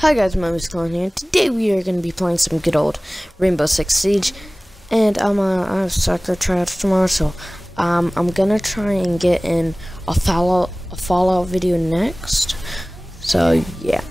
Hi guys, my is Clone here, today we are going to be playing some good old Rainbow Six Siege, and I'm a, soccer tryouts tomorrow, so um, I'm going to try and get in a follow a Fallout video next, so yeah.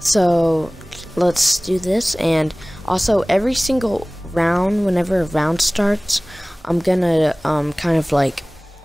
So, let's do this, and also every single round, whenever a round starts, I'm going to um, kind of like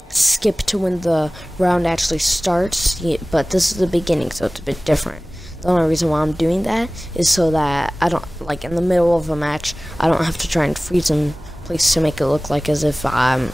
skip to when the round actually starts, but this is the beginning, so it's a bit different. The only reason why I'm doing that is so that I don't, like, in the middle of a match, I don't have to try and freeze in place to make it look like as if I'm,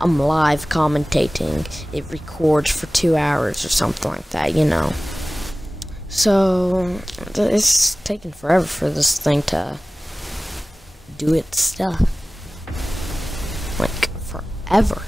I'm live commentating. It records for two hours or something like that, you know. So, it's taking forever for this thing to do its stuff. Like, forever.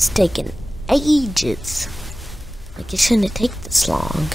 It's taken ages. Like, it shouldn't take this long.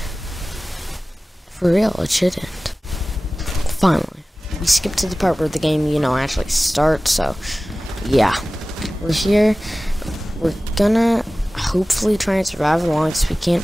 For real, it shouldn't. Finally. We skipped to the part where the game, you know, actually starts, so, yeah. We're here. We're gonna hopefully try and survive as long as we can.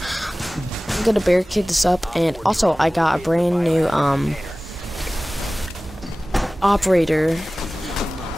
I'm gonna barricade this up, and also, I got a brand new, um, operator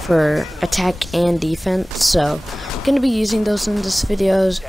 for attack and defense, so going to be using those in this videos.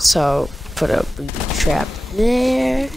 So, put a booby trap there.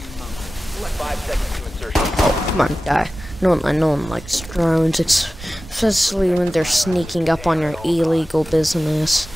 Oh, come on, die. No one, no one likes drones, especially when they're sneaking up on your illegal business.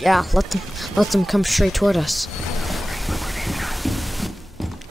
Yeah, let them, let them come straight toward us.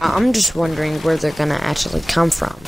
I'm just wondering where they're gonna actually come from.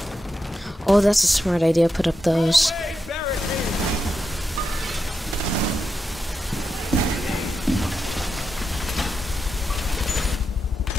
Oh, that's a smart idea, put up those.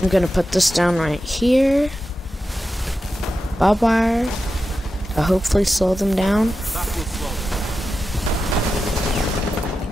I'm gonna put this down right here. Bob wire to hopefully slow them down.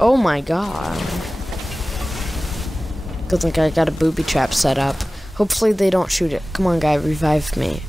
Oh my god. Good thing I got a booby trap set up. Hopefully they don't shoot it. Come on, guy, revive me.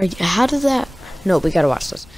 You, how did that? No, we gotta watch this.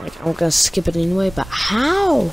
Like, I'm gonna skip it anyway, but how?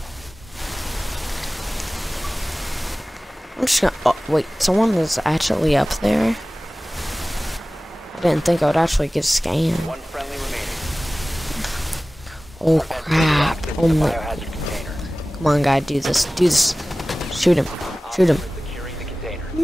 I'm just gonna. Oh, wait, someone is actually up there. I didn't think I would actually get a scan. Oh crap! Oh my! Come on, guy, do this. Do this. Shoot him. Shoot him.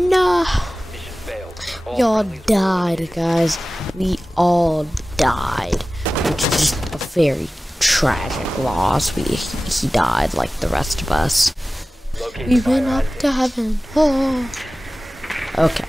No. Y'all died, guys. We all died, which is just a very tragic loss. We he died like the rest of us. We went up to heaven. Oh. Okay.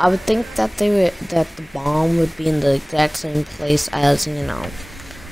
I would think that they would that the bomb would be in the exact same place as you know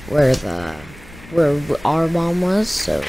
where the where our bomb was. So,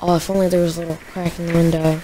oh, if only there was a little crack in the window.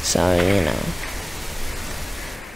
So you know,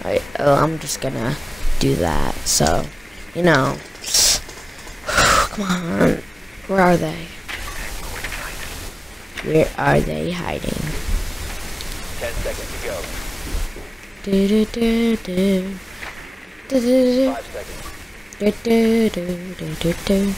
I oh, I'm just gonna do that. So, you know, come on, where are they? Where are they hiding? Ten seconds to go. Do do do do. Do do Five seconds. do do do do do do.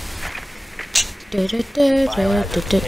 Do do do do do do.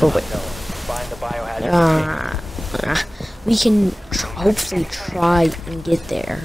Oh, wait. unknown. Find the biohazard container. Uh, we can tr hopefully try and get there.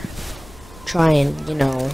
Try and, you know,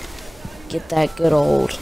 get that good old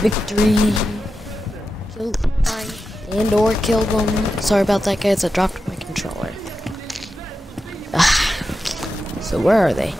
victory. Kill and or kill them. Sorry about that, guys. I dropped my controller. so where are they?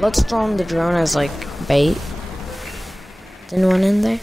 Let's throw in the drone as like bait. Is anyone in there?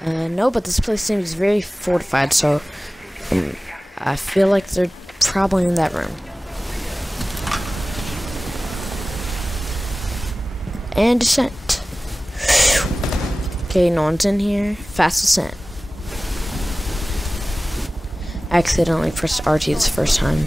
Uh, no, but this place seems very fortified, so um, I feel like they're probably in that room. And descent. Okay, no one's in here. Fast descent. Accidentally pressed RT this first time.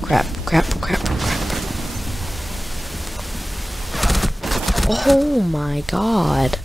Crap, crap, crap, crap. Oh my god.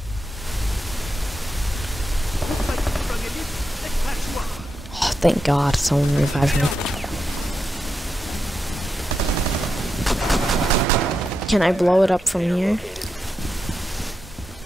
Oh, thank God someone revived me. Can I blow it up from here?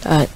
Uh,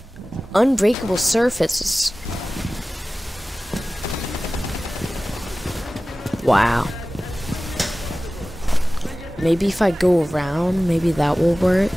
unbreakable surfaces. Wow. Maybe if I go around, maybe that will work.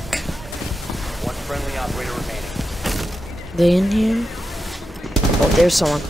One friendly operator remaining. They in here? Oh, there's someone.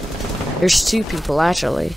There's two people actually.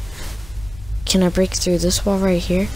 Can I break through this wall right here?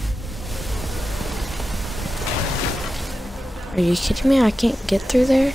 Are you kidding me? I can't get through there?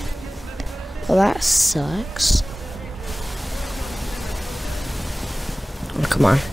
Well, that sucks. Oh, come on.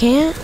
Can't?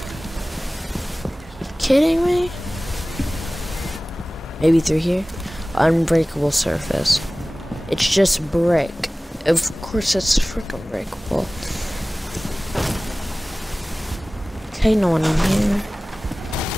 Kidding me? Maybe through here? Unbreakable surface. It's just brick. Of course it's freaking breakable. Okay, no one in here.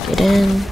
Get in.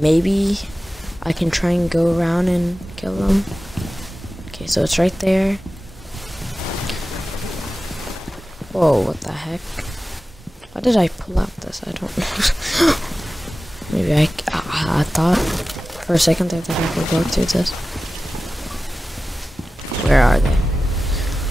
Maybe I can try and go around and kill them. Okay, so it's right there. Whoa, what the heck? Why did I pull out this? I don't know. Maybe I, I, I thought for a second there that I could go through this. Where are they?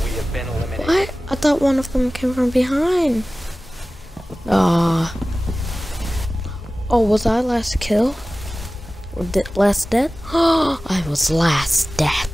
We have been eliminated. What? I thought one of them came from behind. Ah. Oh, was I last kill? Or last death? Oh, I was last death.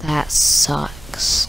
That sucks.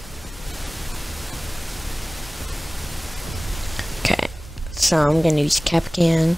Okay, so I'm gonna use Kapkan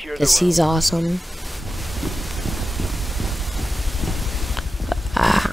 because he's awesome. Ah.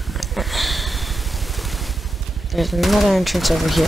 There's another entrance over here.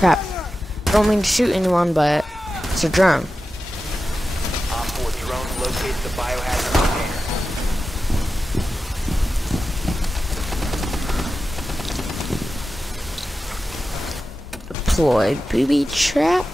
Crap. I don't mean to shoot anyone, but it's a drone. Op 4 drone locates the biohazard container. Booby trap.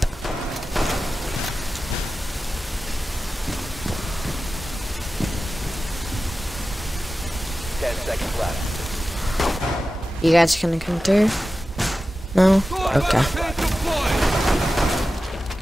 Ten seconds left. You guys gonna come through? No? Okay.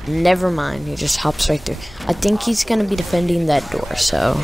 Never mind, he just hops right through. I think he's gonna be defending that door, so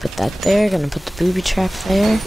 put that there, gonna put the booby trap there.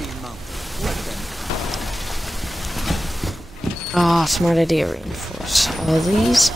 Ah, smart idea, reinforce all these.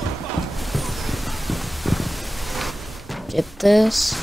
Get this.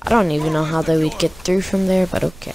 I don't even know how they would get through from there, but okay.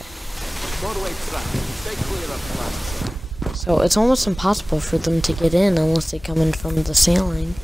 So it's almost impossible for them to get in unless they come in from the ceiling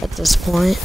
at this point.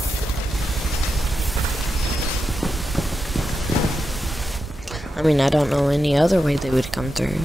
I mean, I don't know any other way they would come through.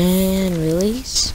And release.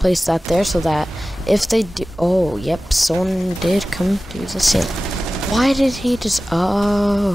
Place that there so that if they do. Oh, yep, someone did come to the ceiling. Why did he just. Oh.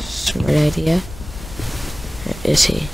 Smart idea. Where is he?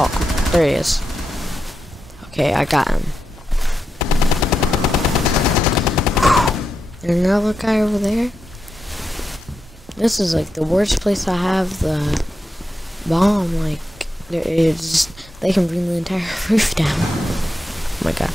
Oh, there he is. Okay, I got him. There's another guy over there. This is like the worst place I have the bomb. Like, there is they can bring the entire roof down. Oh my god.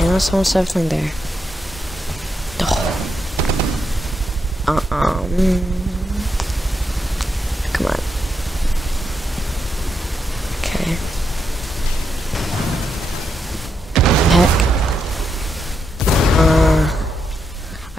And there's someone suffering there. Oh. Uh-uh. Mm. Come on. Okay. Heck. Uh,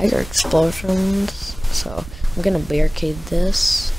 I hear explosions, so I'm gonna barricade this.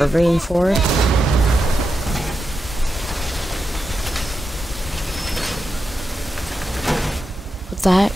Or reinforce. What's that?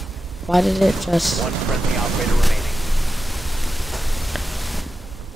Why did it just... One friendly operator remaining.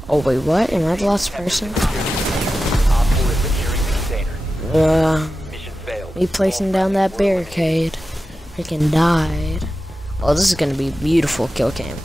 Oh wait, what? Am I the last person? Op 4 is securing the container. Uh. Me placing down that barricade. Freaking died. Oh, this is gonna be beautiful kill cam.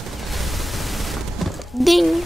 Ding!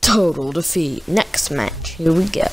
Total defeat. Next match. Here we go.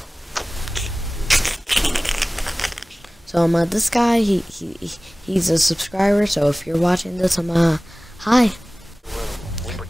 So um, uh, this guy, he, he he's a subscriber. So if you're watching this, I'm uh, hi.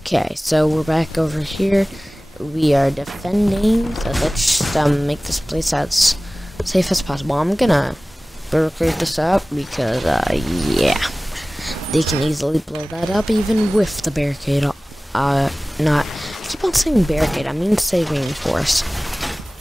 Okay, so we're back over here. We are defending, so let's um, make this place as safe as possible. I'm gonna barricade this up because, uh, yeah, they can easily blow that up even with the barricade. Uh, not, I keep on saying barricade, I mean to say reinforce.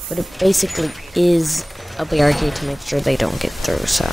But it basically is a barricade to make sure they don't get through, so.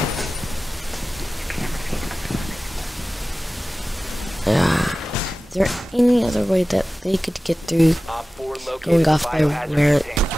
Uh, is there any other way that they could get through? Op 4 located Going off by where- container. 10 seconds.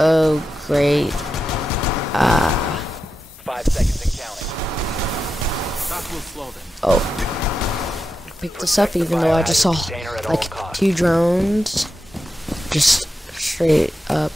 Oh, great. 5 seconds and counting. Oh. Pick this up even though I just saw like two drones just straight up.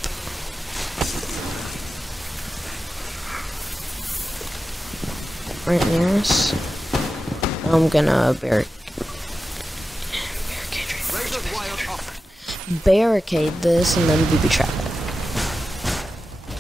Right near us. I'm gonna barric barricade, barricade this and then booby trap it.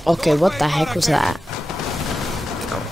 Okay, what the heck was that?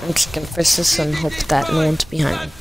I'm just gonna press this and hope that no one's behind me.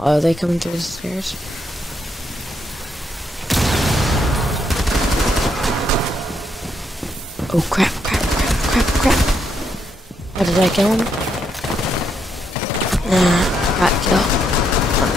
Oh, are they coming through the stairs? Oh crap, crap, crap, crap, crap. How did I kill him? Nah, got killed.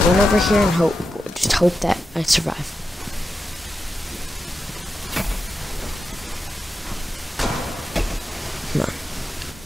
Going over here and hope, just hope that I survive. Come on.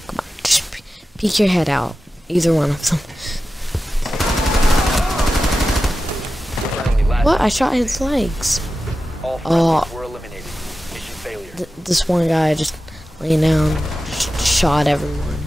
Come on, just pe- peek your head out. Either one of them. What? I shot his legs. All Oh. friendlies were eliminated. Mission failure. Th- this one guy just laying down, just shot everyone.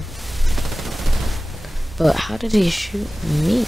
But how did he shoot me?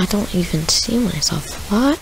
I don't even see myself. What?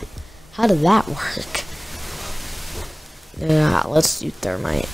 How did that work? Yeah, let's do thermite.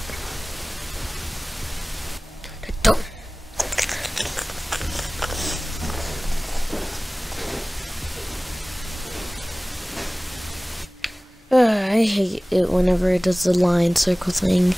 I hate it whenever it does the line circle thing.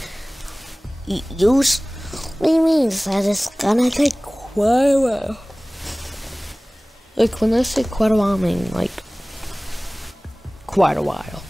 Use? What do you mean? That is gonna take quite a while. Like, when I say quite a while, I mean, like, quite a while.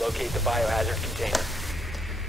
Locate the biohazard container.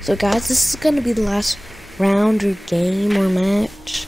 So, guys, this is gonna be the last round or game or match.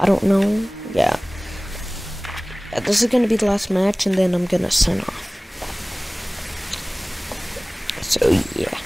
I don't know. Yeah. Yeah, This is gonna be the last match, and then I'm gonna sign off. So, yeah.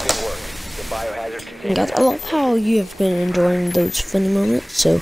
Good work. The biohazard And guys, I love how you have been enjoying those funny moments. So,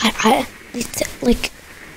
I, I, like,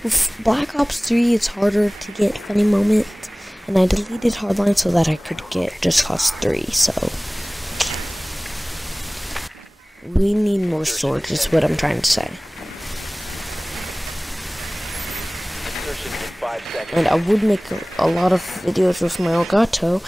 with Black Ops 3, it's harder to get funny moments. And I deleted Hardline so that I could get Just Cause 3, so. We need more swords, is what I'm trying to say. Insertion in 5 seconds. And I would make a, a lot of videos with my Elgato,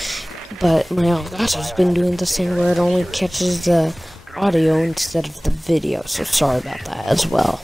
but my Elgato's been doing this thing where it only catches the audio instead of the video, so sorry about that as well.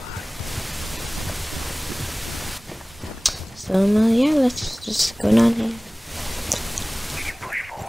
So, um, uh, yeah, let's just go down here.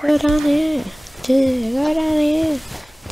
Go down here. Go down here.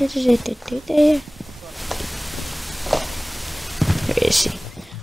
Do. Where is she?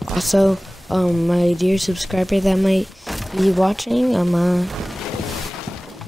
Also, um, my dear subscriber that might be watching, I'm, uh,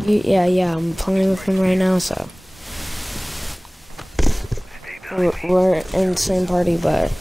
yeah, yeah, I'm playing with him right now, so. We're, we're in the same party, but,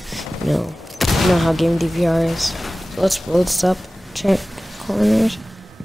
you know, you know how game DVR is. Let's this up, check corners.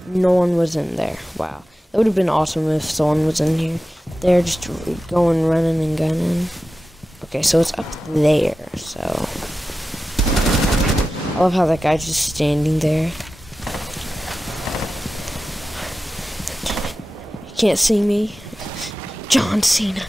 No one was in there. Wow. That would have been awesome if someone was in here. They're just going running and gunning. Okay, so it's up there, so. I love how that guy's just standing there. Can't see me. John Cena.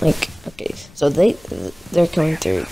Like, okay, so they they're coming through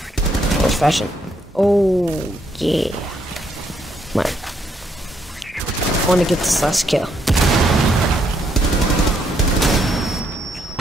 old fashioned. Oh yeah. Come on. I wanna get this last kill.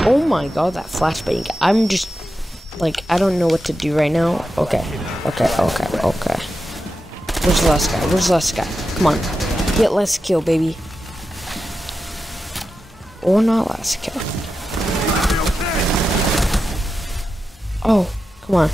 Oh my god, that flashbang. I'm just like I don't know what to do right now. Okay. Okay, okay, okay. Where's the last guy? Where's the last guy? Come on. Get last kill, baby. Or not last kill. Oh, come on.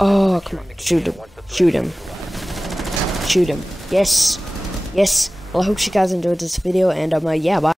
Oh, come on. Shoot him. Shoot him. Shoot him. Yes. Yes. Well, I hope you guys enjoyed this video, and um, uh, yeah, bye.